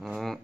It's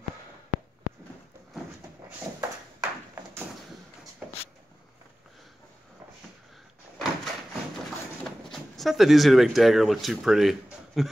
not that easy to make Dagger look too pretty.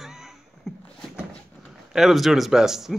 Adam's doing his best.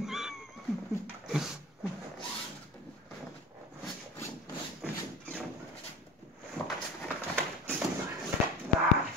ah,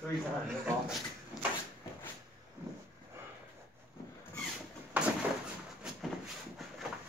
three times.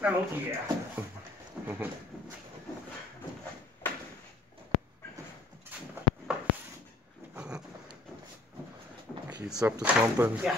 Oh yeah. He's up to something. Yeah.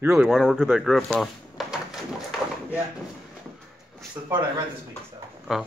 You really want to work with that grip, huh? Yeah. It's the part I read this week, so. Oh.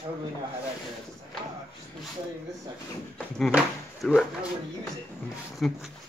I don't know how that goes. It's like, oh, I've just been studying this section. Mm-hmm. Do it. I know where to use it.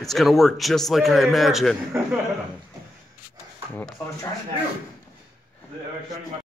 It's gonna work just like I imagine. So I was trying to do.